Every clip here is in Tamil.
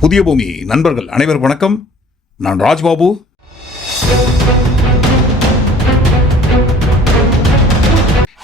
புதிய பூமி. நண்பர்கள் அனைவரும் வணக்கம். நான் ராஜ்பாபு.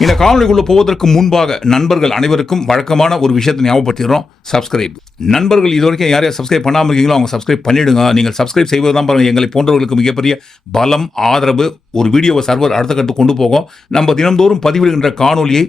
இந்த காணொலிக்குள்ள போவதற்கு முன்பாக நண்பர்கள் அனைவருக்கும் வழக்கமான ஒரு விஷயத்தை ஞாபகப்படுத்திடுறோம். சப்ஸ்கிரைப் நண்பர்கள் இது வரைக்கும் யாரையா சப்ஸ்கிரைப் பண்ணாமல் இருக்கீங்களோ அவங்க சப்ஸ்கிரைப் பண்ணிடுங்க. நீங்கள் சப்ஸ்கிரைப் செய்வது தான் பாருங்கள் எங்களை போன்றவர்களுக்கு மிகப்பெரிய பலம் ஆதரவு ஒரு வீடியோவை சர்வர் அடுத்த கட்டு கொண்டு போகும். நம்ம தினந்தோறும் பதிவிடுகின்ற காணொலியை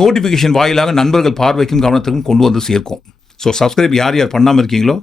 நோட்டிஃபிகேஷன் வாயிலாக நண்பர்கள் பார்வைக்கும் கவனத்துக்கும் கொண்டு வந்து சேர்க்கும். ஸோ சப்ஸ்கிரைப் யார் யார் பண்ணாமல் இருக்கீங்களோ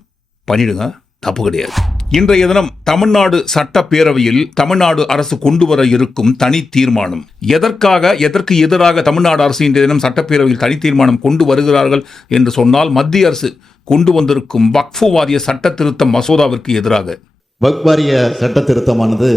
பண்ணிடுங்க தப்பு கிடையாது. இன்றைய தினம் தமிழ்நாடு சட்டப்பேரவையில் தமிழ்நாடு அரசு கொண்டு வர இருக்கும் தனி தீர்மானம். எதற்காக எதற்கு எதிராக தமிழ்நாடு அரசு இன்றைய தினம் சட்டப்பேரவையில் தனி தீர்மானம் கொண்டு வருகிறார்கள் என்று சொன்னால் மத்திய அரசு கொண்டு வந்திருக்கும் வக்ஃபு வாரிய சட்ட திருத்த மசோதாவிற்கு எதிராக. வக்ஃப் வாரிய சட்ட திருத்தமானது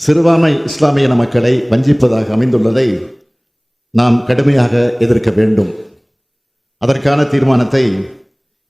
சிறுபான்மை இஸ்லாமிய மக்களை வஞ்சிப்பதாக அமைந்துள்ளதை நாம் கடுமையாக எதிர்க்க வேண்டும். அதற்கான தீர்மானத்தை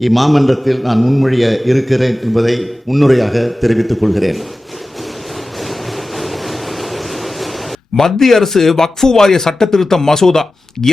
இம்மாமன்றத்தில் நான் முன்மொழிய இருக்கிறேன் என்பதை முன்னுரையாக தெரிவித்துக் கொள்கிறேன். மத்திய அரசு வக்ஃபு வாரிய சட்ட திருத்த மசோதா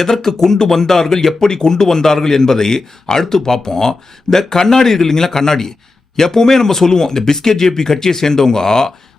எதற்கு கொண்டு வந்தார்கள் எப்படி கொண்டு வந்தார்கள் என்பதை அடுத்து பார்ப்போம். இந்த கண்ணாடி இருக்கு இல்லைங்களா கண்ணாடி? எப்பவுமே நம்ம சொல்லுவோம் இந்த பிஸ்கெட் ஜேபி கட்சியை சேர்ந்தவங்க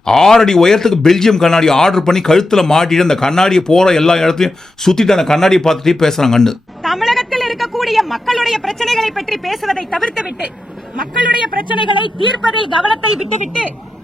ஆறடி உயரத்துக்கு பெல்ஜியம் கண்ணாடி ஆர்டர் பண்ணி கழுத்தில் மாட்டிட்டு அந்த கண்ணாடியை போகிற எல்லா இடத்துலையும் சுற்றிட்டு அந்த கண்ணாடியை பார்த்துட்டே பேசுகிறாங்க நம்முடைய மக்களுடைய பிரச்சனைகளை பற்றி பேசுவதை தவிர்த்துவிட்டு மக்களுடைய பிரச்சனைகளை தீர்ப்பதில் கவனத்தை விட்டுவிட்டு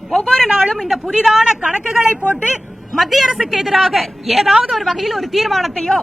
ஒவ்வொரு நாளும் இந்த புதிதான கணக்குகளை போட்டு மத்திய அரசுக்கு எதிராக ஏதாவது ஒரு வகையில் ஒரு தீர்மானத்தையோ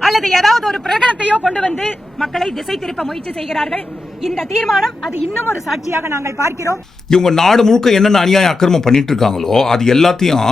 அல்லது ஏதாவது ஒரு பிரகடனத்தையோ கொண்டு வந்து மக்களை திசை திருப்ப முயற்சி செய்கிறார்கள். இந்த தீர்மானம் அது இன்னும் ஒரு சாட்சியாக நாங்கள் பார்க்கிறோம். இவங்க நாடு முழுக்க என்னென்ன அநியாய அக்கிரமம் பண்ணிட்டு இருக்காங்களோ அது எல்லாத்தையும்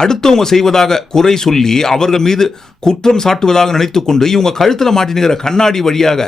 அடுத்தவங்க செய்வதாக குறை சொல்லி அவர்கள் மீது குற்றம் சாட்டுவதாக நினைத்துக்கொண்டு இவங்க கழுத்தில் மாட்டினுங்கிற கண்ணாடி வழியாக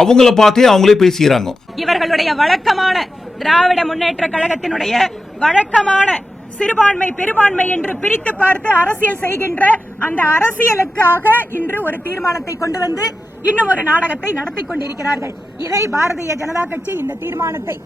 அவங்கள பார்த்தே அவங்களே பேசுகிறாங்க இவர்களுடைய வழக்கமான திராவிட முன்னேற்ற கழகத்தினுடைய வழக்கமான சிறுபான்மை பெரும்பான்மை என்று பிரித்து பார்த்து அரசியல் செய்கின்ற அந்த அரசியலுக்காக இன்று ஒரு தீர்மானத்தை கொண்டு வந்து இன்னும் ஒரு நாடகத்தை நடத்தி கொண்டிருக்கிறார்கள். இதை பாரதிய ஜனதா கட்சி இந்த தீர்மானத்தை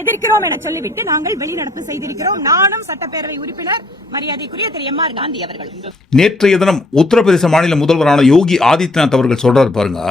எதிர்க்கிறோம் என சொல்லிவிட்டு நாங்கள் வெளிநடப்பு செய்திருக்கிறோம். நானும் சட்டப்பேரவை உறுப்பினர் மரியாதைக்குரிய திரு எம் ஆர் காந்தி அவர்கள். நேற்றைய தினம் உத்தரப்பிரதேச மாநில முதல்வரான யோகி ஆதித்யநாத் அவர்கள் சொல்றாரு பாருங்க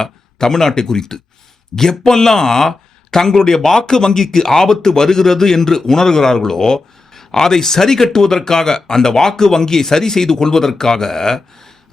தமிழ்நாட்டை குறித்து. எப்பெல்லாம் தங்களுடைய வாக்கு வங்கிக்கு ஆபத்து வருகிறது என்று உணர்கிறார்களோ அதை சரி கட்டுவதற்காக அந்த வாக்கு வங்கியை சரி செய்து கொள்வதற்காக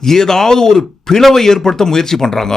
ஏதாவது ஒரு பிளவை ஏற்படுத்த முயற்சி பண்ணுறாங்க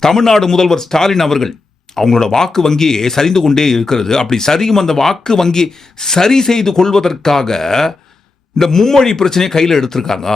தமிழ்நாடு முதல்வர் ஸ்டாலின் அவர்கள் அவங்களோட வாக்கு வங்கி சரிந்து கொண்டே இருக்கிறது. அப்படி சரியும் அந்த வாக்கு வங்கி சரி செய்து கொள்வதற்காக இந்த மும்மொழி பிரச்சனையை கையில் எடுத்திருக்காங்க.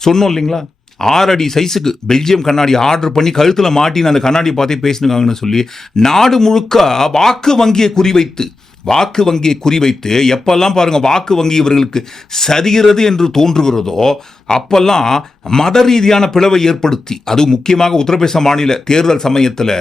சொன்னோம் இல்லைங்களா? ஆறடி சைஸுக்கு பெல்ஜியம் கண்ணாடி ஆர்டர் பண்ணி கழுத்தில் மாட்டின்னு அந்த கண்ணாடி பார்த்தே பேசினுக்காங்கன்னு சொல்லி நாடு முழுக்க வாக்கு வங்கியை குறிவைத்து வாக்கு வங்கியை குறிவைத்து எப்பெல்லாம் பாருங்க வாக்கு வங்கி இவர்களுக்கு சரிகிறது என்று தோன்றுகிறதோ அப்பெல்லாம் மத ரீதியான பிளவை ஏற்படுத்தி அது முக்கியமாக உத்தரப்பிரதேச மாநில தேர்தல் சமயத்தில்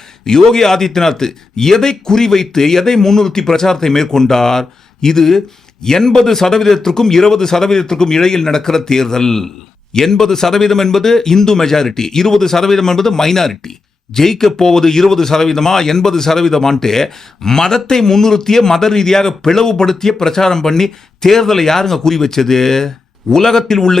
யோகி ஆதித்யநாத் எதை குறிவைத்து எதை முன்னிறுத்தி பிரச்சாரத்தை மேற்கொண்டார்? இது எண்பது சதவீதத்திற்கும் இருபது சதவீதத்திற்கும் இடையில் நடக்கிற தேர்தல். எண்பது சதவீதம் என்பது இந்து மெஜாரிட்டி இருபது சதவீதம் என்பது மைனாரிட்டி ஜெயிக்க போவது இருபது சதவீதமா எண்பது சதவீதமான்ட்டு மதத்தை முன்னிறுத்திய மத ரீதியாக பிளவுபடுத்திய பிரச்சாரம் பண்ணி தேர்தலை யாருங்க குறி வச்சது? உலகத்தில் உள்ள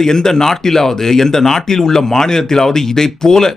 எந்த நாட்டிலாவது எந்த நாட்டில் உள்ள மாநிலத்திலாவது இதை போல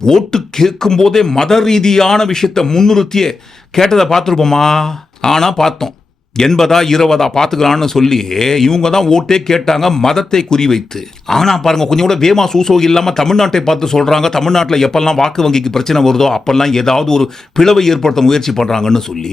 ஓட்டு கேட்கும் போதே மத ரீதியான விஷயத்தை முன்னிறுத்தியே கேட்டதை பார்த்துருப்போமா? ஆனால் பார்த்தோம். எண்பதா இருபதா பார்த்துக்கலான்னு சொல்லி இவங்க தான் ஓட்டே கேட்டாங்க மதத்தை குறிவைத்து. ஆனால் பாருங்க கொஞ்சம் கூட வேமா சூசோ இல்லாமல் தமிழ்நாட்டை பார்த்து சொல்கிறாங்க தமிழ்நாட்டில் எப்பெல்லாம் வாக்கு வங்கிக்கு பிரச்சனை வருதோ அப்பெல்லாம் ஏதாவது ஒரு பிளவை ஏற்படுத்த முயற்சி பண்ணுறாங்கன்னு சொல்லி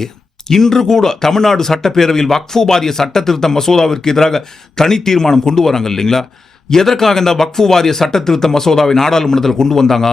இன்று கூட தமிழ்நாடு சட்டப்பேரவையில் வக்ஃபு வாரிய சட்ட திருத்த மசோதாவிற்கு எதிராக தனி தீர்மானம் கொண்டு வராங்க இல்லைங்களா? எதற்காக இந்த வக்ஃபு வாரிய சட்ட திருத்த மசோதாவை நாடாளுமன்றத்தில் கொண்டு வந்தாங்க?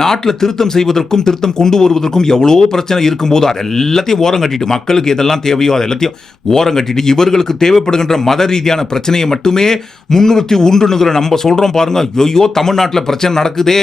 நாட்டில் திருத்தம் செய்வதற்கும் திருத்தம் கொண்டு வருவதற்கும் எவ்வளோ பிரச்சனை இருக்கும்போது அது எல்லாத்தையும் ஓரம் கட்டிட்டு மக்களுக்கு எதெல்லாம் தேவையோ அது எல்லாத்தையும் ஓரம் கட்டிட்டு இவர்களுக்கு தேவைப்படுகின்ற மத ரீதியான பிரச்சனையை மட்டுமே முன்னிறுத்தி உண்டுணுங்கிற நம்ம சொல்றோம் பாருங்க. ஐயோ தமிழ்நாட்டில் பிரச்சனை நடக்குதே.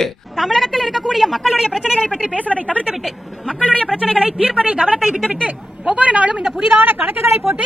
இருக்கக்கூடிய மக்களுடைய பிரச்சனைகளை பற்றி பேசுவதை தவிர்த்துவிட்டு மக்களுடைய பிரச்சனைகளை தீர்ப்பதில் கவனத்தை விட்டுவிட்டு ஒவ்வொரு நாளும் இந்த புதிதான கணக்குகளை போட்டு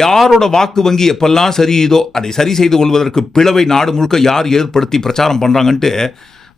யாரோட வாக்கு வங்கி எப்பெல்லாம் சரியுதோ அதை சரி செய்து கொள்வதற்கு பிளவை நாடு முழுக்க யார் ஏற்படுத்தி பிரச்சாரம் பண்ணுறாங்கன்ட்டு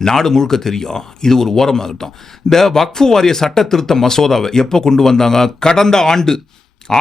நாடு முழுக்க தெரியும். இது ஒரு ஓரமாகட்டும். இந்த வக்ஃபு வாரிய சட்ட திருத்த மசோதாவை எப்போ கொண்டு வந்தாங்க? கடந்த ஆண்டு.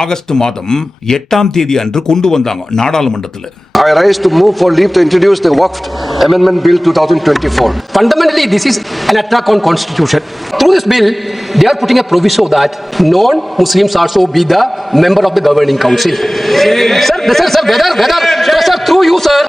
ஆகஸ்ட் மாதம் எட்டாம் தேதி அன்று கொண்டு வந்தாங்க நாடாளுமன்றத்தில் I rise to move for leave to introduce the Waqf Amendment Bill 2024. Fundamentally, this is an attack on constitution. Through this bill, they are putting a proviso that non-Muslims also be the member of the governing council. Sir, sir, sir, whether, whether, sir, you, sir,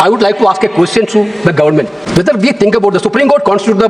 I would like to ask a question to the government. Whether we think about the Supreme Court constitute the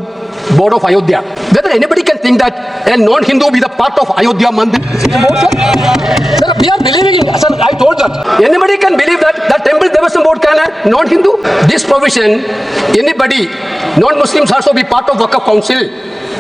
board of Ayodhya, whether anybody can think that a non-Hindu be the part of Ayodhya Mandir sir? Sir, we are believing in, sir, I told that. Anybody can believe that the temple Devasam board can a non-Hindu? This provision, anybody, non-Muslims also be part of Waqf council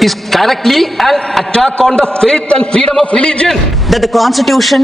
is correctly an attack on the faith and freedom of religion. that the constitution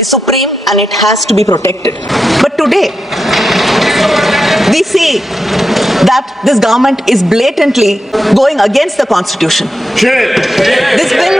is supreme and it has to be protected. But today, we see that this government is blatantly going against the constitution. This bill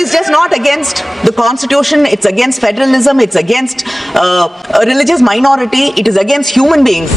is just not against the constitution, it's against federalism, it's against uh, a religious minority, it is against human beings.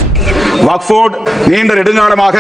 வக்ஃபோர்ட் நீண்ட நெடுங்காலமாக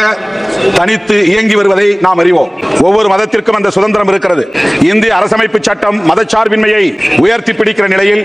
தனித்து இயங்கி வருவதை நாம் அறிவோம். ஒவ்வொரு மதத்திற்கும் அந்த சுதந்திரம் இருக்கிறது. இந்திய அரசமைப்பு சட்டம் மதச்சார்பின்மையை உயர்த்தி பிடிக்கிற நிலையில்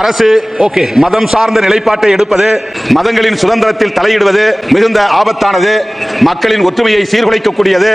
அரசு ஓகே. மதம் சார்ந்த நிலைப்பாட்டை எடுப்பது மதங்களின் சுதந்திரத்தில் தலையிடுவது மிகுந்த ஆபத்தானது மக்களின் ஒற்றுமையை சீர்குலைக்கக்கூடியது.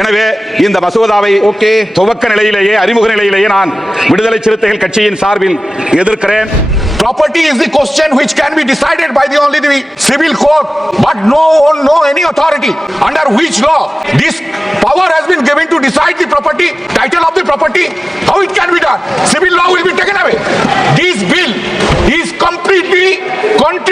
எனவே இந்த மசோதாவை ஓகே. துவக்க நிலையிலேயே அறிமுக நிலையிலேயே நான் விடுதலை சிறுத்தைகள் கட்சியின் சார்பில் எதிர்க்கிறேன். Property is the question which can be decided by the only the civil court, but no no any authority. Under which law this power has been given to decide the property, title of the property? How it can be done? Civil law will be taken away.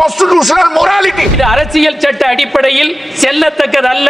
Constitutional morality. இது அரசியல் சட்ட அடிப்படையில் செல்லத்தக்கதல்ல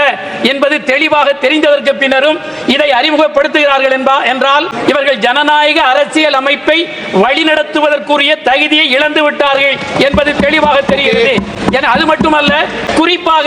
என்பது தெளிவாக தெரிந்ததற்கு பின்னரும் இதை அறிமுகப்படுத்துகிறார்கள் என்பா- என்றால் இவர்கள் ஜனநாயக அரசியல் அமைப்பை வழிநடத்துவதற்குரிய தகுதியை இழந்து விட்டார்கள் என்பது தெளிவாக தெரிகிறது என அது மட்டுமல்ல குறிப்பாக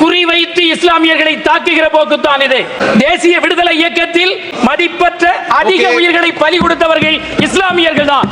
குறிவைத்து இஸ்லாமியர்களை தாக்குகிற போக்குத்தான் இது தேசிய விடுதலை இயக்கத்தில் மதிப்பற்ற அதிக உயிர்களை பலி கொடுத்தவர்கள் இஸ்லாமியர்கள் தான்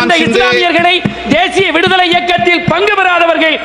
அந்த. இஸ்லாமியர்களை தேசிய விடுதலை இயக்கத்தில் பங்கு பெறாதவர்கள்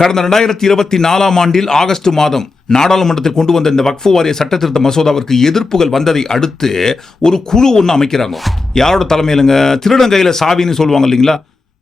கடந்த ரெண்டாயிரத்தி இருபத்தி நாலாம் ஆண்டில் ஆகஸ்ட் மாதம் நாடாளுமன்றத்தில் கொண்டு வந்த இந்த வக்ஃபு வாரிய சட்டத்திருத்த மசோதாவிற்கு எதிர்ப்புகள் வந்ததை அடுத்து ஒரு குழு ஒன்று அமைக்கிறாங்க. யாரோட தலைமையிலங்க? திருடன் கையில் சாவின்னு சொல்லுவாங்க இல்லைங்களா?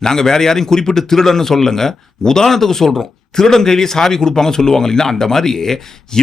நாங்கள் வேற யாரையும் குறிப்பிட்டு திருடன்னு சொல்லலைங்க. உதாரணத்துக்கு சொல்கிறோம் திருடன் கையிலேயே சாவி கொடுப்பாங்கன்னு சொல்லுவாங்க இல்லைங்களா? அந்த மாதிரி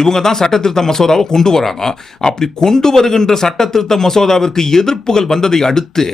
இவங்க தான் சட்டத்திருத்த மசோதாவை கொண்டு வராங்க. அப்படி கொண்டு வருகின்ற சட்டத்திருத்த மசோதாவிற்கு எதிர்ப்புகள் வந்ததை அடுத்து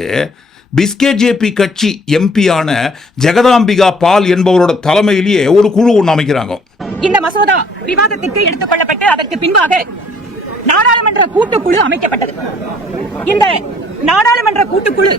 பிஸ்கே ஜேபி கட்சி எம்பியான ஜெகதாம்பிகா பால் என்பவரோட தலைமையிலேயே ஒரு குழு ஒன்று அமைக்கிறாங்க. இந்த மசோதா விவாதத்திற்கு எடுத்துக் கொள்ளப்பட்டு அதற்கு பின்பாக நாடாளுமன்ற கூட்டுக்குழு அமைக்கப்பட்டது. இந்த நாடாளுமன்ற கூட்டுக்குழு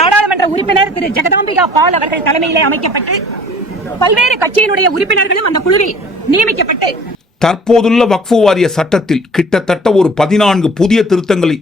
நாடாளுமன்ற உறுப்பினர் திரு ஜெகதாம்பிகா பால் அவர்கள் தலைமையிலே அமைக்கப்பட்டு பல்வேறு கட்சியினுடைய உறுப்பினர்களும் அந்த குழுவில் நியமிக்கப்பட்டு தற்போதுள்ள வக்ஃபு வாரிய சட்டத்தில் கிட்டத்தட்ட ஒரு பதினான்கு புதிய திருத்தங்களை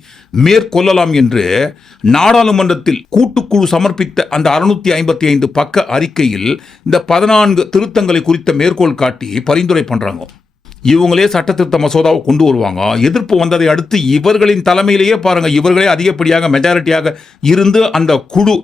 மேற்கொள்ளலாம் என்று நாடாளுமன்றத்தில் கூட்டுக்குழு சமர்ப்பித்த அந்த அறுநூத்தி ஐம்பத்தி ஐந்து பக்க அறிக்கையில் இந்த பதினான்கு திருத்தங்களை குறித்த மேற்கோள் காட்டி பரிந்துரை பண்றாங்க. இவங்களே சட்ட திருத்த மசோதாவை கொண்டு வருவாங்க. எதிர்ப்பு வந்ததை அடுத்து இவர்களின் தலைமையிலேயே பாருங்க இவர்களே அதிகப்படியாக மெஜாரிட்டியாக இருந்து அந்த குழு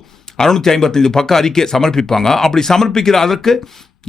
அறுநூத்தி ஐம்பத்தைந்து பக்க அறிக்கை சமர்ப்பிப்பாங்க. அப்படி சமர்ப்பிக்கிற அதற்கு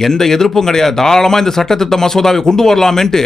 எந்த எதிர்ப்பும் கிடையாது. தாராளமாக இந்த சட்டத்திருத்த மசோதாவை கொண்டு வரலாமேன்ட்டு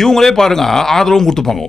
இவங்களே பாருங்கள் ஆதரவும் கொடுத்துப்பாங்க.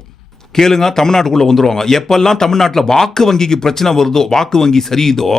கேளுங்க தமிழ்நாட்டுக்குள்ளே வந்துடுவாங்க எப்பெல்லாம் தமிழ்நாட்டில் வாக்கு வங்கிக்கு பிரச்சனை வருதோ வாக்கு வங்கி சரியுதோ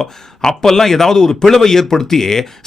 அப்பெல்லாம் ஏதாவது ஒரு பிளவை ஏற்படுத்தி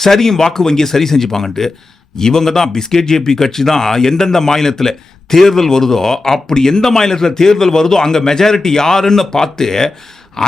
சரியும் வாக்கு வங்கியை சரி செஞ்சுப்பாங்கன்ட்டு இவங்க தான் பிஸ்கெட் ஜேபி கட்சி தான் எந்தெந்த மாநிலத்தில் தேர்தல் வருதோ அப்படி எந்த மாநிலத்தில் தேர்தல் வருதோ அங்கே மெஜாரிட்டி யாருன்னு பார்த்து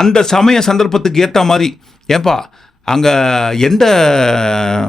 அந்த சமய சந்தர்ப்பத்துக்கு ஏற்ற மாதிரி ஏப்பா அங்கே எந்த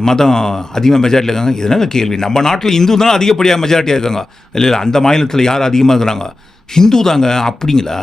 மதம் அதிகமாக மெஜாரிட்டியில் இருக்காங்க? இதுதாங்க கேள்வி. நம்ம நாட்டில் இந்து தான் அதிகப்படியாக மெஜாரிட்டியாக இருக்காங்க. இல்லை இல்லை அந்த மாநிலத்தில் யார் அதிகமாக இருக்கிறாங்க? ஹிந்து தாங்க. அப்படிங்களா?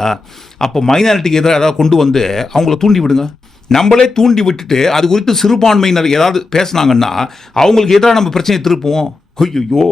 அப்போ மைனாரிட்டிக்கு எதிராக ஏதாவது கொண்டு வந்து அவங்கள தூண்டி விடுங்க. நம்மளே தூண்டி விட்டுட்டு அது குறித்து சிறுபான்மையினர் ஏதாவது பேசுனாங்கன்னா அவங்களுக்கு எதிராக நம்ம பிரச்சனையை திருப்புவோம். ஐயோ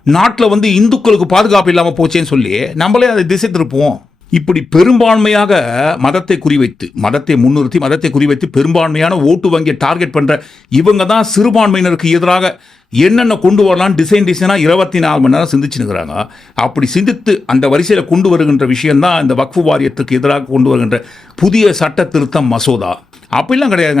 நாட்டில் வந்து இந்துக்களுக்கு பாதுகாப்பு இல்லாமல் போச்சேன்னு சொல்லி நம்மளே அதை திசை திருப்புவோம். இப்படி பெரும்பான்மையாக மதத்தை குறிவைத்து மதத்தை முன்னிறுத்தி மதத்தை குறிவைத்து பெரும்பான்மையான ஓட்டு வங்கியை டார்கெட் பண்ணுற இவங்க தான் சிறுபான்மையினருக்கு எதிராக என்னென்ன கொண்டு வரலாம் டிசைன் டிசைனாக இருபத்தி நாலு மணி நேரம் சிந்திச்சுனுக்கிறாங்க அப்படி சிந்தித்து அந்த வரிசையில் கொண்டு வருகின்ற விஷயந்தான் இந்த வக்ஃபு வாரியத்துக்கு எதிராக கொண்டு வருகின்ற புதிய சட்ட திருத்தம் மசோதா. அப்படிலாம் கிடையாதுங்க.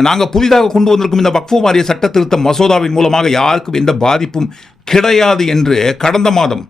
நாங்கள் புதிதாக கொண்டு வந்திருக்கும் இந்த வக்ஃபு வாரிய சட்ட திருத்த மசோதாவின் மூலமாக யாருக்கும் எந்த பாதிப்பும் கிடையாது என்று கடந்த மாதம்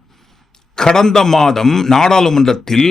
கடந்த மாதம் நாடாளுமன்றத்தில்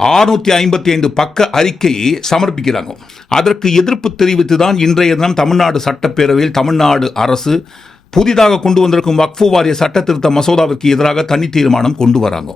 ஆறுநூத்தி ஐம்பத்தி ஐந்து பக்க அறிக்கையை சமர்ப்பிக்கிறாங்க. அதற்கு எதிர்ப்பு தெரிவித்து தான் இன்றைய தினம் தமிழ்நாடு சட்டப்பேரவையில் தமிழ்நாடு அரசு புதிதாக கொண்டு வந்திருக்கும் வக்ஃபு வாரிய சட்ட திருத்த மசோதாவிற்கு எதிராக தனி தீர்மானம் கொண்டு வராங்க.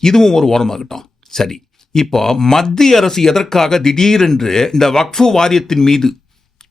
இதுவும் ஒரு ஓரமாகட்டும். சரி. இப்போ மத்திய அரசு எதற்காக திடீரென்று இந்த வக்ஃபு வாரியத்தின் மீது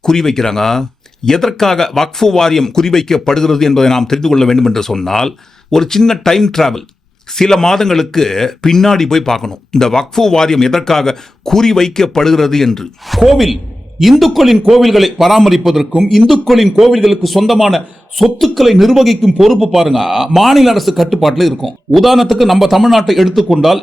குறிவைக்கிறாங்க எதற்காக வக்ஃபு வாரியம் குறிவைக்கப்படுகிறது என்பதை நாம் தெரிந்து கொள்ள வேண்டும் என்று சொன்னால் ஒரு சின்ன டைம் டிராவல் சில மாதங்களுக்கு பின்னாடி போய் பார்க்கணும். இந்த வக்ஃபு வாரியம் எதற்காக குறிவைக்கப்படுகிறது என்று. கோவில் இந்துக்களின் கோவில்களை பராமரிப்பதற்கும் இந்துக்களின் கோவில்களுக்கு சொந்தமான சொத்துக்களை நிர்வகிக்கும் பொறுப்பு பாருங்க. மாநில அரசு கட்டுப்பாட்டில் இருக்கும். உதாரணத்துக்கு நம்ம தமிழ்நாட்டை எடுத்துக்கொண்டால்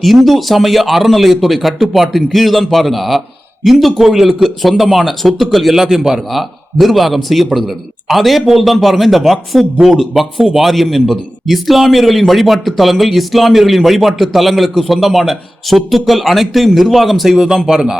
இந்து சமய அறநிலையத்துறை கட்டுப்பாட்டின் கீழ் தான் பாருங்க. இந்து கோவில்களுக்கு சொந்தமான சொத்துக்கள் எல்லாத்தையும் பாருங்க. நிர்வாகம் செய்யப்படுகிறது. அதே போல்தான் பாருங்க இந்த வக்ஃபு போர்டு வக்ஃபு வாரியம் என்பது. இஸ்லாமியர்களின் வழிபாட்டு தலங்கள் இஸ்லாமியர்களின் வழிபாட்டு தலங்களுக்கு சொந்தமான சொத்துக்கள் அனைத்தையும் நிர்வாகம் செய்வதுதான் பாருங்க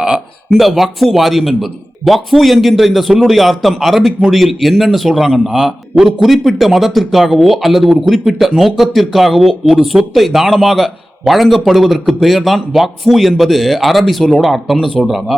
இந்த வக்ஃபு வாரியம் என்பது. வக்ஃபு என்கின்ற இந்த சொல்லுடைய அர்த்தம் அரபிக் மொழியில் என்னன்னு சொல்றாங்கன்னா ஒரு குறிப்பிட்ட மதத்திற்காகவோ அல்லது ஒரு குறிப்பிட்ட நோக்கத்திற்காகவோ ஒரு சொத்தை தானமாக வழங்கப்படுவதற்கு பெயர் தான் வக்ஃபு என்பது அரபி சொல்லோட அர்த்தம்னு சொல்றாங்க.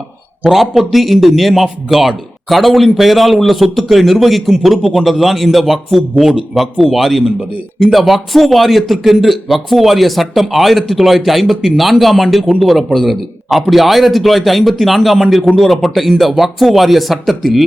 Property in the name of God கடவுளின் பெயரால் உள்ள சொத்துக்களை நிர்வகிக்கும் பொறுப்பு கொண்டதுதான் இந்த வக்ஃபு போர்டு வக்ஃபு வாரியம் என்பது. இந்த வக்ஃபு வாரியத்திற்கென்று வக்ஃபு வாரிய சட்டம் ஆயிரத்தி தொள்ளாயிரத்தி ஐம்பத்தி நான்காம் ஆண்டில் கொண்டு வரப்படுகிறது. அப்படி ஆயிரத்தி தொள்ளாயிரத்தி ஐம்பத்தி நான்காம் ஆண்டில் கொண்டு வரப்பட்ட இந்த வக்ஃபு வாரிய சட்டத்தில்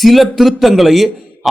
சில திருத்தங்களை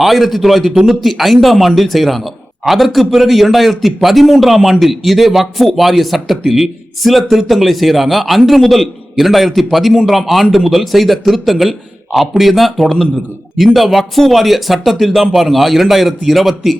ஆயிரத்தி தொள்ளாயிரத்தி தொண்ணூத்தி ஐந்தாம் ஆண்டில் செய்கிறாங்க. அதற்கு பிறகு இரண்டாயிரத்தி பதிமூன்றாம் ஆண்டில் இதே வக்ஃபு வாரிய சட்டத்தில் சில திருத்தங்களை செய்கிறாங்க அன்று முதல் இரண்டாயிரத்தி பதிமூன்றாம் ஆண்டு முதல் செய்த திருத்தங்கள் அப்படியே தான் தொடர்ந்து இருக்கு இந்த வக்ஃபு வாரிய சட்டத்தில் தான் பாருங்க இரண்டாயிரத்தி இருபத்தி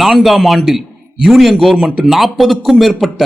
நான்காம் ஆண்டில் யூனியன் கவர்மெண்ட் நாற்பதுக்கும் மேற்பட்ட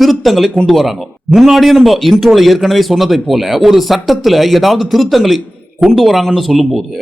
திருத்தங்களை கொண்டு வராங்க. முன்னாடியே நம்ம இன்ட்ரோல ஏற்கனவே சொன்னதை போல ஒரு சட்டத்தில் ஏதாவது திருத்தங்களை கொண்டு வராங்கன்னு சொல்லும்போது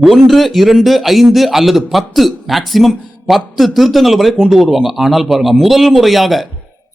ஒன்று இரண்டு ஐந்து அல்லது பத்து மேக்சிமம் பத்து திருத்தங்கள் வரை கொண்டு வருவாங்க. ஆனால் பாருங்க முதல் முறையாக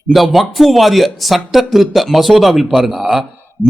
இந்த வக்ஃபு வாரிய சட்ட திருத்த மசோதாவில் பாருங்க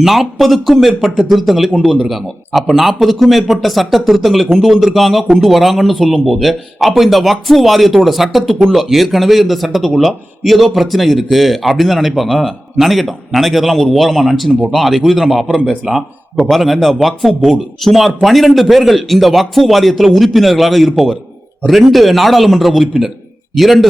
நாற்பதுக்கும் மேற்பட்ட திருத்தங்களை கொண்டு வந்திருக்காங்க. அப்ப நாற்பதுக்கும் மேற்பட்ட சட்ட திருத்தங்களை கொண்டு வந்திருக்காங்க கொண்டு வராங்கன்னு சொல்லும்போது அப்ப இந்த வக்ஃபு வாரியத்தோட சட்டத்துக்குள்ள ஏற்கனவே இந்த சட்டத்துக்குள்ள ஏதோ பிரச்சனை இருக்கு அப்படின்னு தான் நினைப்பாங்க. நினைக்கட்டும். நினைக்கிறதெல்லாம் ஒரு ஓரமா நினைச்சுன்னு போட்டோம். அதை குறித்து நம்ம அப்புறம் பேசலாம். இப்ப பாருங்க இந்த வக்ஃபு போர்டு. சுமார் பனிரெண்டு பேர்கள் இந்த வக்ஃபு வாரியத்தில் உறுப்பினர்களாக இருப்பவர். ரெண்டு நாடாளுமன்ற உறுப்பினர் இரண்டு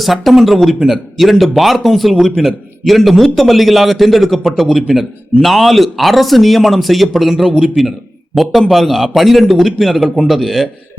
சட்டமன்ற உறுப்பினர் இரண்டு பார் கவுன்சில் உறுப்பினர் இரண்டு மூத்த மல்லிகளாக தேர்ந்தெடுக்கப்பட்ட உறுப்பினர் நாலு அரசு நியமனம் செய்யப்படுகின்ற உறுப்பினர். மொத்தம் பாருங்க பனிரெண்டு உறுப்பினர்கள் கொண்டது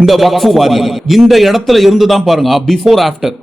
இந்த வக்ஃபு வாரியம். இந்த இடத்துல இருந்து தான் பாருங்க பிஃபோர் ஆஃப்டர்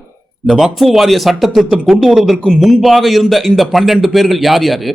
இந்த வக்ஃபு வாரிய சட்ட திருத்தம் கொண்டு வருவதற்கு முன்பாக இருந்த இந்த பன்னிரண்டு பேர்கள் யார் யாரு?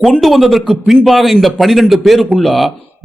கொண்டு வந்ததற்கு பின்பாக இந்த பனிரெண்டு பேருக்குள்ள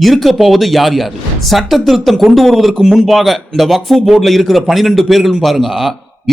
இருக்க போவது யார் யார்? சட்ட திருத்தம் கொண்டு வருவதற்கு முன்பாக இந்த வக்ஃபு போர்டில் இருக்கிற பனிரெண்டு பேர்களும் பாருங்க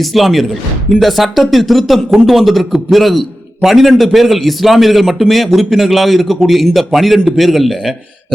இஸ்லாமியர்கள். இந்த சட்டத்தில் திருத்தம் கொண்டு வந்ததற்கு பிறகு பனிரெண்டு பேர்கள் இஸ்லாமியர்கள் மட்டுமே உறுப்பினர்களாக இருக்கக்கூடிய இந்த பனிரெண்டு பேர்களில்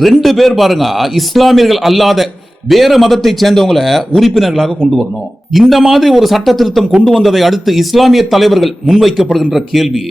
ரெண்டு பேர் பாருங்க இஸ்லாமியர்கள் அல்லாத வேற மதத்தை சேர்ந்தவங்களை உறுப்பினர்களாக கொண்டு வரணும். இந்த மாதிரி ஒரு சட்ட திருத்தம் கொண்டு வந்ததை அடுத்து இஸ்லாமிய தலைவர்கள் முன்வைக்கப்படுகின்ற கேள்வி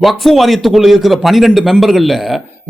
வக்ஃபு வாரியத்துக்குள்ள இருக்கிற பனிரெண்டு மெம்பர்கள்ல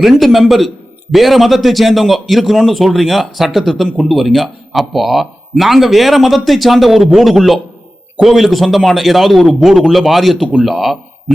ரெண்டு மெம்பர் வேற மதத்தை சேர்ந்தவங்க இருக்கணும்னு சொல்றீங்க சட்ட திருத்தம் கொண்டு வரீங்க. அப்போ நாங்க வேற மதத்தை சார்ந்த ஒரு போர்டுக்குள்ளோ கோவிலுக்கு சொந்தமான ஏதாவது ஒரு போர்டுக்குள்ள வாரியத்துக்குள்ள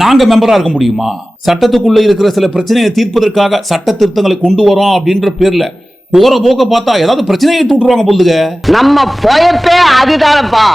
நாங்க மெம்பரா இருக்க முடியுமா? சட்டத்துக்குள்ள இருக்கிற சில பிரச்சனையை தீர்ப்பதற்காக சட்ட திருத்தங்களை கொண்டு வரோம் அப்படின்ற பேர்ல போற போக்க பார்த்தா ஏதாவது பிரச்சனையை தூட்டுருவாங்க போலுங்க நம்ம பொயப்பே அதுதானப்பா.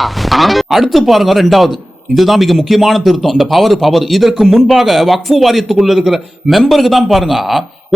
அடுத்து பாருங்க ரெண்டாவது. இதுதான் மிக முக்கியமான திருத்தம். இந்த பவர் பவர் இதற்கு முன்பாக வக்ஃபு வாரியத்துக்குள்ள இருக்கிற மெம்பருக்கு தான் பாருங்க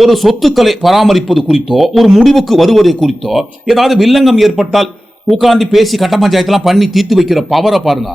ஒரு சொத்துக்களை பராமரிப்பது குறித்தோ ஒரு முடிவுக்கு வருவதை குறித்தோ ஏதாவது வில்லங்கம் ஏற்பட்டால் உட்கார்ந்து பேசி கட்ட பஞ்சாயத்தெல்லாம் பண்ணி தீர்த்து வைக்கிற பவரை பாருங்க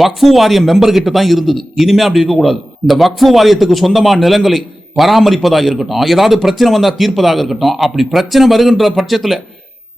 வக்ஃபு வாரியம் மெம்பர் கிட்ட தான் இருந்தது. இனிமே அப்படி இருக்கக்கூடாது இந்த வக்ஃபு வாரியத்துக்கு சொந்தமான நிலங்களை பராமரிப்பதாக இருக்கட்டும் ஏதாவது பிரச்சனை வந்தால் தீர்ப்பதாக இருக்கட்டும் அப்படி பிரச்சனை வருகின்ற பட்சத்தில்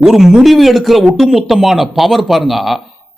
ஒரு முடிவு எடுக்கிற ஒட்டுமொத்தமான பவர் பாருங்க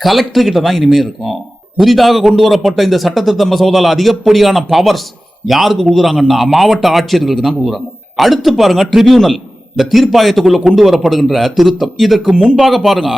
கலெக்டர் கிட்ட தான் இனிமே இருக்கும். புதிதாக கொண்டு வரப்பட்ட இந்த சட்டத்திருத்த மசோதாவில் அதிகப்படியான பவர்ஸ் யாருக்கு கொடுக்குறாங்கன்னா மாவட்ட ஆட்சியர்களுக்கு தான் கொடுக்குறாங்க. அடுத்து பாருங்க ட்ரிபியூனல் இந்த தீர்ப்பாயத்துக்குள்ள கொண்டு வரப்படுகின்ற திருத்தம். இதற்கு முன்பாக பாருங்க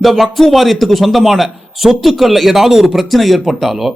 இந்த வக்ஃபு வாரியத்துக்கு சொந்தமான சொத்துக்கள்ல ஏதாவது ஒரு பிரச்சனை ஏற்பட்டாலோ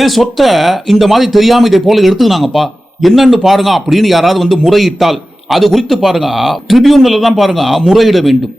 ஏன் சொத்தை இந்த மாதிரி தெரியாம இதை போல எடுத்துக்கினாங்கப்பா? என்னன்னு பாருங்க அப்படின்னு யாராவது வந்து முறையிட்டால் அது குறித்து பாருங்க ட்ரிபியூனல்ல தான் பாருங்க முறையிட வேண்டும்.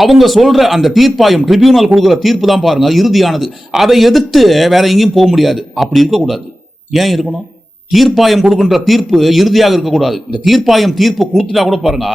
அவங்க சொல்ற அந்த தீர்ப்பாயம் ட்ரிபியூனல் கொடுக்குற தீர்ப்பு தான் பாருங்க இறுதியானது. அதை எதிர்த்து வேற எங்கேயும் போக முடியாது. அப்படி இருக்கக்கூடாது. ஏன் இருக்கணும்? தீர்ப்பாயம் கொடுக்கின்ற தீர்ப்பு இறுதியாக இருக்கக்கூடாது. இந்த தீர்ப்பாயம் தீர்ப்பு கொடுத்துட்டா கூட பாருங்க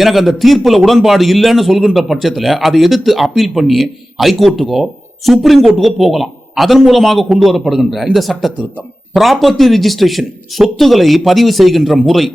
எனக்கு அந்த தீர்ப்பில் உடன்பாடு இல்லைன்னு சொல்கின்ற பட்சத்தில் அதை எதிர்த்து அப்பீல் பண்ணி ஹைகோர்ட்டுக்கோ சுப்ரீம் கோர்ட்டுக்கோ போகலாம். அதன் மூலமாக கொண்டு வரப்படுகின்ற இந்த சட்ட திருத்தம். ப்ராப்பர்ட்டி ரிஜிஸ்ட்ரேஷன் சொத்துக்களை பதிவு செய்கின்ற முறை.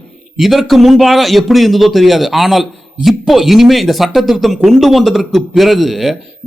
இதற்கு முன்பாக எப்படி இருந்ததோ தெரியாது. ஆனால் இப்போ இனிமே இந்த சட்ட திருத்தம் கொண்டு வந்ததற்கு பிறகு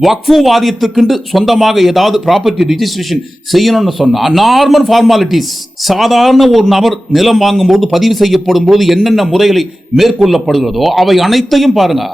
வக்ஃபு வாரியத்திற்கென்று சொந்தமாக ஏதாவது ப்ராப்பர்ட்டி ரிஜிஸ்ட்ரேஷன் செய்யணும்னு சொன்னா நார்மல் ஃபார்மாலிட்டிஸ் சாதாரண ஒரு நபர் நிலம் வாங்கும்போது பதிவு செய்யப்படும் போது என்னென்ன முறைகளை மேற்கொள்ளப்படுகிறதோ அவை அனைத்தையும் பாருங்க.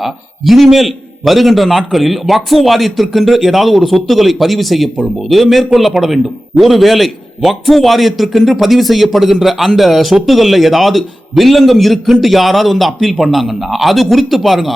இனிமேல் வருகின்ற நாட்களில் வக்ஃபு வாரியத்திற்கென்று ஏதாவது ஒரு சொத்துக்களை பதிவு செய்யப்படும் போது மேற்கொள்ளப்பட வேண்டும். ஒருவேளை வக்ஃபு வாரியத்திற்கென்று பதிவு செய்யப்படுகின்ற அந்த சொத்துக்களில் ஏதாவது வில்லங்கம் இருக்குன்ட்டு யாராவது வந்து அப்பீல் பண்ணாங்கன்னா அது குறித்து பாருங்க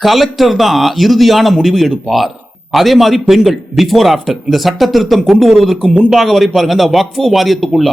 கலெக்டர் தான் இறுதியான முடிவு எடுப்பார். அதே மாதிரி பெண்கள் பிஃபோர் ஆஃப்டர் இந்த சட்ட திருத்தம் கொண்டு வருவதற்கு முன்பாக வரை பாருங்க அந்த வக்ஃபு வாரியத்துக்குள்ள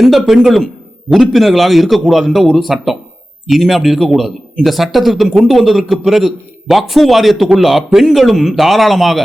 எந்த பெண்களும் உறுப்பினர்களாக இருக்கக்கூடாதுன்ற ஒரு சட்டம். இனிமே அப்படி இருக்கக்கூடாது. இந்த சட்ட திருத்தம் கொண்டு வந்ததற்கு பிறகு வக்ஃபு வாரியத்துக்குள்ள பெண்களும் தாராளமாக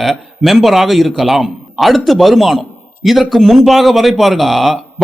மெம்பராக இருக்கலாம். அடுத்து வருமானம். இதற்கு முன்பாக வரை பாருங்க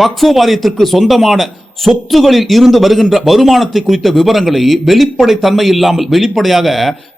வக்ஃபு வாரியத்திற்கு சொந்தமான சொத்துகளில் இருந்து வருகின்ற வருமானத்தை குறித்த விவரங்களை வெளிப்படை தன்மை இல்லாமல் வெளிப்படையாக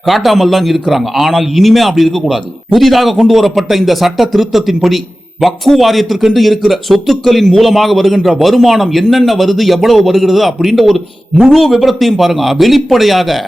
காட்டாமல் தான் இருக்கிறாங்க. ஆனால் இனிமே அப்படி இருக்கக்கூடாது. புதிதாக கொண்டு வரப்பட்ட இந்த சட்ட திருத்தத்தின்படி வக்ஃபு வாரியத்திற்கென்று இருக்கிற சொத்துக்களின் மூலமாக வருகின்ற வருமானம் என்னென்ன வருது எவ்வளவு வருகிறது அப்படின்ற ஒரு முழு விவரத்தையும் பாருங்க. வெளிப்படையாக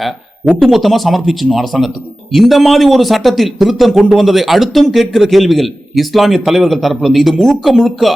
ஒட்டுமொத்தமா சமர்ப்பிச்சிடணும் அரசாங்கத்துக்கு. இந்த மாதிரி ஒரு சட்டத்தில் திருத்தம் கொண்டு வந்ததை அடுத்தும் கேட்கிற கேள்விகள் இஸ்லாமிய தலைவர்கள் தரப்பிலிருந்து இது முழுக்க முழுக்க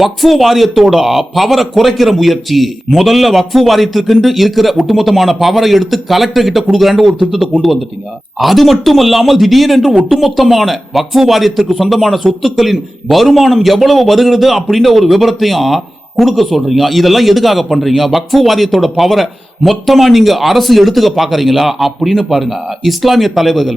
வக்ஃபு வாரியத்தோட பவரை குறைக்கிற முயற்சி. முதல்ல வக்ஃபு வாரியத்திற்கென்று இருக்கிற ஒட்டுமொத்தமான பவரை எடுத்து கலெக்டர் கிட்ட கொடுக்குறான்ற ஒரு திருத்தத்தை கொண்டு வந்துட்டீங்க. அது மட்டும் இல்லாமல் திடீரென்று ஒட்டுமொத்தமான வக்ஃபு வாரியத்திற்கு சொந்தமான சொத்துக்களின் வருமானம் எவ்வளவு வருகிறது அப்படின்ற ஒரு விவரத்தையும் கொடுக்க சொல்றீங்க? இதெல்லாம் எதுக்காக பண்றீங்க? வக்ஃபு வாரியத்தோட பவரை மொத்தமா நீங்க அரசு எடுத்துக்க பாக்குறீங்களா? அப்படின்னு பாருங்க. இஸ்லாமிய தலைவர்கள்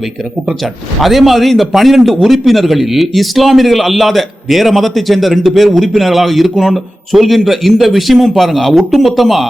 வைக்கிற குற்றச்சாட்டு. அதே மாதிரி இந்த பனிரெண்டு உறுப்பினர்களில் இஸ்லாமியர்கள் அல்லாத வேற மதத்தை சேர்ந்த ரெண்டு பேர் உறுப்பினர்களாக இருக்கணும்னு சொல்கின்ற இந்த விஷயமும் பாருங்க. ஒட்டுமொத்தமா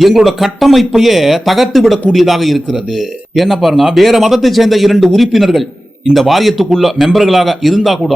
எங்களோட கட்டமைப்பையே தகர்த்து விடக்கூடியதாக இருக்கிறது. என்ன பாருங்க? வேற மதத்தை சேர்ந்த இரண்டு உறுப்பினர்கள் இந்த வாரியத்துக்குள்ள மெம்பர்களாக இருந்தா கூட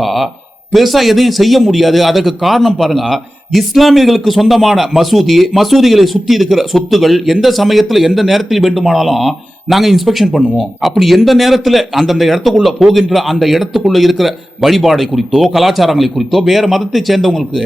பெருசாக எதையும் செய்ய முடியாது. அதற்கு காரணம் பாருங்க. இஸ்லாமியர்களுக்கு சொந்தமான மசூதி மசூதிகளை சுற்றி இருக்கிற சொத்துகள் எந்த சமயத்தில் எந்த நேரத்தில் வேண்டுமானாலும் நாங்கள் இன்ஸ்பெக்ஷன் பண்ணுவோம். அப்படி எந்த நேரத்தில் அந்தந்த இடத்துக்குள்ள போகின்ற அந்த இடத்துக்குள்ள இருக்கிற வழிபாடை குறித்தோ கலாச்சாரங்களை குறித்தோ வேற மதத்தை சேர்ந்தவங்களுக்கு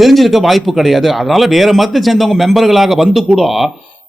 தெரிஞ்சிருக்க வாய்ப்பு கிடையாது. அதனால வேற மதத்தை சேர்ந்தவங்க மெம்பர்களாக வந்து கூட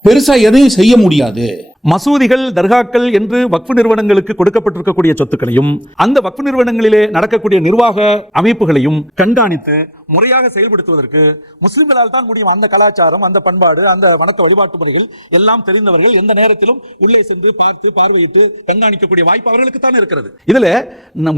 பெருசாக எதையும் செய்ய முடியாது. மசூதிகள் தர்காக்கள் என்று வக்ஃபு நிறுவனங்களுக்கு கொடுக்கப்பட்டிருக்கக்கூடிய சொத்துக்களையும் அந்த வக்ஃபு நிறுவனங்களிலே நடக்கக்கூடிய நிர்வாக அமைப்புகளையும் கண்காணித்து முறையாக செயல்படுத்துவதற்கு முஸ்லிம்களால் தான் முடியும். அந்த கலாச்சாரம் அந்த பண்பாடு அந்த வணக்க வழிபாட்டு முறைகள் எல்லாம் தெரிந்தவர்கள் எந்த நேரத்திலும் உள்ளே சென்று பார்த்து பார்வையிட்டு கண்காணிக்கக்கூடிய வாய்ப்பு அவர்களுக்கு தான் இருக்கிறது. இதுல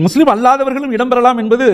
முஸ்லிம் அல்லாதவர்களும் இடம்பெறலாம் என்பது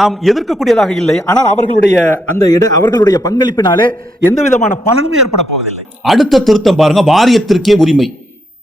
நாம் எதிர்க்கக்கூடியதாக இல்லை. ஆனால் அவர்களுடைய அந்த இட அவர்களுடைய பங்களிப்பினாலே எந்த விதமான பலனும் ஏற்பட போவதில்லை. அடுத்த திருத்தம் பாருங்க வாரியத்திற்கே உரிமை.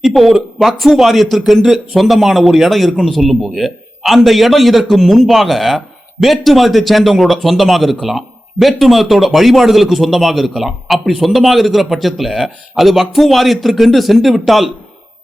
இப்போ ஒரு வக்ஃபு வாரியத்திற்கென்று சொந்தமான ஒரு இடம் இருக்குன்னு சொல்லும்போது அந்த இடம் இதற்கு முன்பாக வேற்று மதத்தை சேர்ந்தவங்களோட சொந்தமாக இருக்கலாம் வேற்று மதத்தோட வழிபாடுகளுக்கு சொந்தமாக இருக்கலாம். அப்படி சொந்தமாக இருக்கிற பட்சத்தில் அது வக்ஃபு வாரியத்திற்கென்று சென்று விட்டால்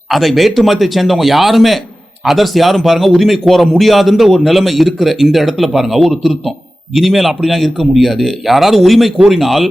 அதை வேற்று மதத்தை சேர்ந்தவங்க யாருமே அதர்ஸ் யாரும் பாருங்க உரிமை கோர முடியாதுன்ற ஒரு நிலைமை இருக்கிற இந்த இடத்துல பாருங்க ஒரு திருத்தம். இனிமேல் அப்படிலாம் இருக்க முடியாது. யாராவது உரிமை கோரினால்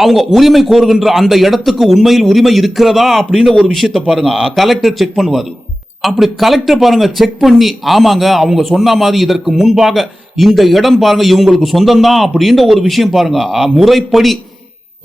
அவங்க உரிமை கோருகின்ற அந்த இடத்துக்கு உண்மையில் உரிமை இருக்கிறதா அப்படின்ற ஒரு விஷயத்தை பாருங்க. கலெக்டர் செக் பண்ணுவாரு. அப்படி கலெக்டர் பாருங்க செக் பண்ணி ஆமாங்க அவங்க சொன்ன மாதிரி இதற்கு முன்பாக இந்த இடம் பாருங்க இவங்களுக்கு சொந்தம்தான் அப்படின்ற ஒரு விஷயம் பாருங்க. முறைப்படி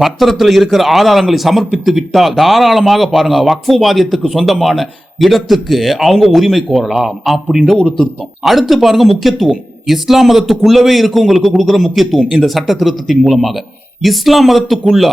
பத்திரத்தில் இருக்கிற ஆதாரங்களை சமர்ப்பித்து விட்டால் தாராளமாக பாருங்க வக்ஃபு வாரியத்துக்கு சொந்தமான இடத்துக்கு அவங்க உரிமை கோரலாம் அப்படின்ற ஒரு திருத்தம். அடுத்து பாருங்க முக்கியத்துவம். இஸ்லாம் மதத்துக்குள்ளவே இருக்கவங்களுக்கு கொடுக்குற முக்கியத்துவம் இந்த சட்ட திருத்தத்தின் மூலமாக. இஸ்லாம் மதத்துக்குள்ள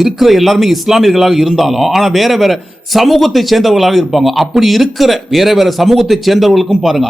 இருக்கிற எல்லாருமே இஸ்லாமியர்களாக இருந்தாலும் ஆனால் வேற வேற சமூகத்தை சேர்ந்தவர்களாக இருப்பாங்க. அப்படி இருக்கிற வேற வேற சமூகத்தை சேர்ந்தவர்களுக்கும் பாருங்க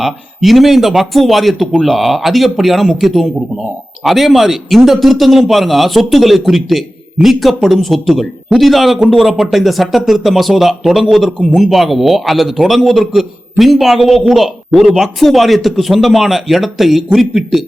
இனிமே இந்த வக்ஃபு வாரியத்துக்குள்ள அதிகப்படியான முக்கியத்துவம் கொடுக்கணும். அதே மாதிரி இந்த திருத்தங்களும் பாருங்க சொத்துக்களை குறித்தே. நீக்கப்படும் சொத்துகள் புதிதாக கொண்டு வரப்பட்ட இந்த சட்ட திருத்த மசோதா தொடங்குவதற்கு முன்பாகவோ அல்லது தொடங்குவதற்கு பின்பாகவோ கூட ஒரு வக்ஃபு வாரியத்துக்கு சொந்தமான இடத்தை குறிப்பிட்டு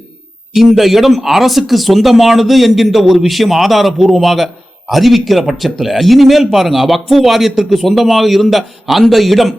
இந்த இடம் அரசுக்கு சொந்தமானது என்கின்ற ஒரு விஷயம் ஆதாரபூர்வமாக அறிவிக்கிற பட்சத்தில் இனிமேல் பாருங்க வக்ஃபு வாரியத்திற்கு சொந்தமாக இருந்த அந்த இடம்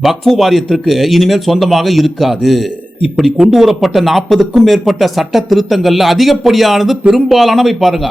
வக்ஃபு வாரியத்திற்கு இனிமேல் சொந்தமாக இருக்காது. இப்படி கொண்டு வரப்பட்ட நாற்பதுக்கும் மேற்பட்ட சட்ட திருத்தங்கள்ல அதிகப்படியானது பெரும்பாலானவை பாருங்க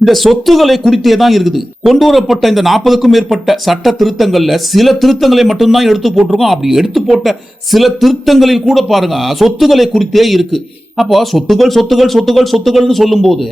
இந்த சொத்துக்களை குறித்தே தான் இருக்குது. கொண்டு வரப்பட்ட இந்த நாற்பதுக்கும் மேற்பட்ட சட்ட திருத்தங்கள்ல சில திருத்தங்களை மட்டும்தான் எடுத்து போட்டிருக்கோம். அப்படி எடுத்து போட்ட சில திருத்தங்களில் கூட பாருங்க சொத்துக்களை குறித்தே இருக்கு. அப்போ சொத்துகள் சொத்துகள் சொத்துகள் சொத்துகள்னு சொல்லும்போது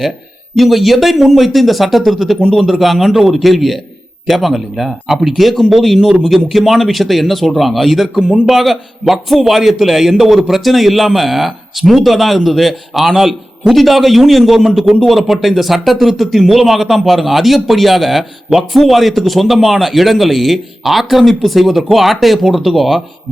இவங்க எதை முன்வைத்து இந்த சட்ட திருத்தத்தை கொண்டு வந்திருக்காங்கன்ற ஒரு கேள்வியை கேட்பாங்க இல்லைங்களா? அப்படி கேட்கும்போது இன்னொரு மிக முக்கியமான விஷயத்தை என்ன சொல்றாங்க? இதற்கு முன்பாக வக்ஃபு வாரியத்தில் எந்த ஒரு பிரச்சனை இல்லாமல் ஸ்மூத்தாக தான் இருந்தது. ஆனால் புதிதாக யூனியன் கவர்மெண்ட் கொண்டு வரப்பட்ட இந்த சட்ட திருத்தத்தின் மூலமாகத்தான் பாருங்க. அதிகப்படியாக வக்ஃபு வாரியத்துக்கு சொந்தமான இடங்களை ஆக்கிரமிப்பு செய்வதற்கோ ஆட்டையை போடுறதுக்கோ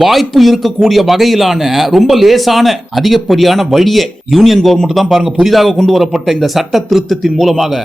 வாய்ப்பு இருக்கக்கூடிய வகையிலான ரொம்ப லேசான அதிகப்படியான வழியை யூனியன் கவர்மெண்ட் தான் பாருங்க புதிதாக கொண்டு வரப்பட்ட இந்த சட்ட திருத்தத்தின் மூலமாக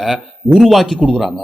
உருவாக்கி கொடுக்குறாங்க.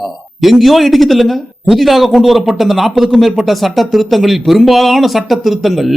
எங்கேயோ இடிக்குது இல்லைங்க. புதிதாக கொண்டு வரப்பட்ட இந்த நாற்பதுக்கும் மேற்பட்ட சட்ட திருத்தங்களில் பெரும்பாலான சட்ட திருத்தங்கள்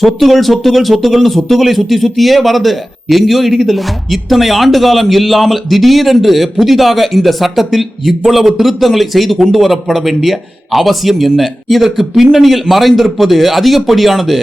சொத்துகள் சொத்துகள் சொத்துகள்னு சொத்துக்களை சுத்தி சுத்தியே வரது. எங்கேயோ இடிக்குது இல்லைங்க. இத்தனை ஆண்டு காலம் இல்லாமல் திடீரென்று புதிதாக இந்த சட்டத்தில் இவ்வளவு திருத்தங்களை செய்து கொண்டு வரப்பட வேண்டிய அவசியம் என்ன? இதற்கு பின்னணியில் மறைந்திருப்பது அதிகப்படியானது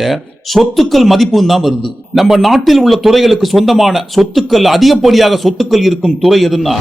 சொத்துக்கள் மதிப்பும் தான் வருது. நம்ம நாட்டில் உள்ள துறைகளுக்கு சொந்தமான சொத்துக்கள் அதிகப்படியாக சொத்துக்கள் இருக்கும் துறை எதுன்னா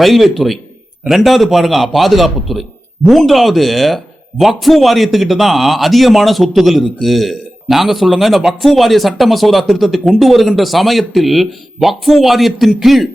ரயில்வே துறை. ரெண்டாவது பாருங்க பாதுகாப்புத்துறை மூன்றாவது வக்ஃபு வாரியத்துக்கிட்ட தான் அதிகமான சொத்துகள் இருக்கு. நாங்க சொல்லுங்க இந்த வக்ஃபு வாரிய சட்ட மசோதா திருத்தத்தை கொண்டு வருகின்ற சமயத்தில் வக்ஃபு வாரியத்தின் கீழ்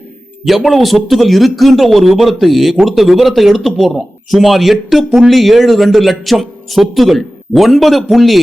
எவ்வளவு சொத்துகள் இருக்குன்ற ஒரு விவரத்தை கொடுத்த விவரத்தை எடுத்து போடுறோம். சுமார் எட்டு புள்ளி ஏழு ரெண்டு லட்சம் சொத்துகள். ஒன்பது புள்ளி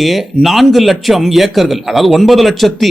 நான்கு லட்சம் ஏக்கர்கள் அதாவது ஒன்பது லட்சத்தி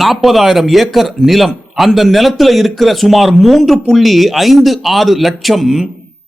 நாற்பதாயிரம் ஏக்கர் நிலம். அந்த நிலத்துல இருக்கிற சுமார் மூன்று புள்ளி ஐந்து ஆறு லட்சம்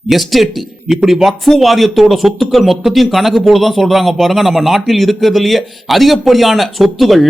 எஸ்டேட் இப்படி வக்ஃபு வாரியத்தோட சொத்துக்கள் மொத்தத்தையும் கணக்கு போடுதான் சொல்றாங்க பாருங்க. நம்ம நாட்டில் இருக்கிறதுலயே அதிகப்படியான சொத்துகள்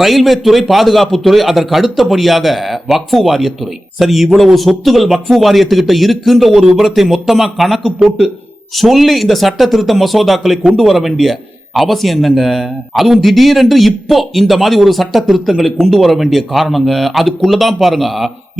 ரயில்வே துறை பாதுகாப்புத்துறை அதற்கு அடுத்தபடியாக வக்ஃபு வாரியத்துறை. சரி இவ்வளவு சொத்துகள் வக்ஃபு வாரியத்துக்கிட்ட இருக்குன்ற ஒரு விவரத்தை மொத்தமாக கணக்கு போட்டு சொல்லி இந்த சட்ட திருத்த மசோதாக்களை கொண்டு வர வேண்டிய அவசியம் என்னங்க? அதுவும் திடீரென்று இப்போ இந்த மாதிரி ஒரு சட்ட திருத்தங்களை கொண்டு வர வேண்டிய காரணங்க? அதுக்குள்ளதான் பாருங்க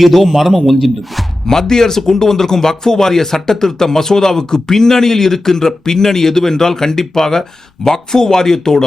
ஏதோ மர்மம் ஒழிஞ்சிட்டு இருக்கு மத்திய அரசு கொண்டு வந்திருக்கும் வக்ஃபு வாரிய சட்ட திருத்த மசோதாவுக்கு பின்னணியில் இருக்கின்ற பின்னணி எதுவென்றால் கண்டிப்பாக வக்ஃபு வாரியத்தோட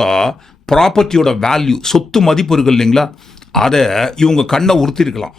ப்ராப்பர்ட்டியோட வேல்யூ சொத்து மதிப்பு இருக்கு இல்லைங்களா? அதை இவங்க கண்ணை உறுத்திருக்கலாம்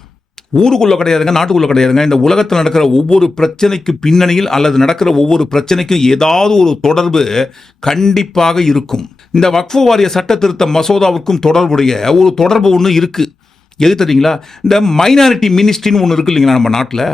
ஊருக்குள்ளே கிடையாதுங்க நாட்டுக்குள்ளே கிடையாதுங்க. இந்த உலகத்தில் நடக்கிற ஒவ்வொரு பிரச்சனைக்கு பின்னணியில் அல்லது நடக்கிற ஒவ்வொரு பிரச்சனைக்கும் ஏதாவது ஒரு தொடர்பு கண்டிப்பாக இருக்கும். இந்த வக்ஃபு வாரிய சட்ட திருத்த மசோதாவுக்கும் தொடர்புடைய ஒரு தொடர்பு ஒன்று இருக்குது எது தெரியுங்களா? இந்த மைனாரிட்டி மினிஸ்ட்ரின்னு ஒன்று இருக்கு இல்லைங்களா நம்ம நாட்டில்?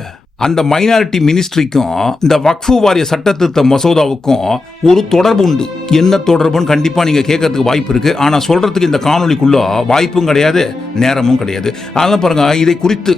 அந்த மைனாரிட்டி மினிஸ்ட்ரிக்கும் இந்த வக்ஃபு வாரிய சட்டத்திருத்த மசோதாவுக்கும் ஒரு தொடர்பு உண்டு என்ன தொடர்புன்னு கண்டிப்பாக நீங்கள் கேட்கறதுக்கு வாய்ப்பு இருக்குது ஆனால் சொல்கிறதுக்கு இந்த காணொலிக்குள்ளே வாய்ப்பும் கிடையாது நேரமும் கிடையாது. அதெல்லாம் பாருங்கள் இதை குறித்து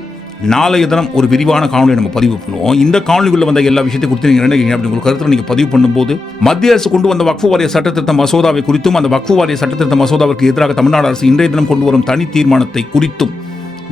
நாளைய தினம் ஒரு விரிவான காணொலியை நம்ம பதிவு பண்ணுவோம். இந்த காணொலிக்குள்ள வந்த எல்லா விஷயத்தையும் குறித்து நீங்கள் நினைக்கிறீங்க அப்படி உங்களுக்கு கருத்தில் நீங்கள் பதிவு பண்ணும்போது மத்திய அரசு கொண்டு வந்த வக்ஃபு வாரிய சட்டத்திருத்த மசோதாவை குறித்தும் அந்த வக்ஃபு வாரிய சட்டத்திருத்த மசோதாவிற்கு எதிராக தமிழ்நாடு அரசு இன்றைய தினம் கொண்டு வரும் தனி தீர்மானத்தை குறித்தும்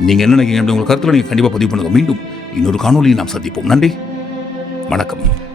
நீங்கள் என்ன நினைக்கிறீங்க அப்படி உங்களுக்கு கருத்தில் நீங்கள் கண்டிப்பாக பதிவு பண்ணுங்க. மீண்டும் இன்னொரு காணொலியை நாம் சந்திப்போம். நன்றி. வணக்கம்.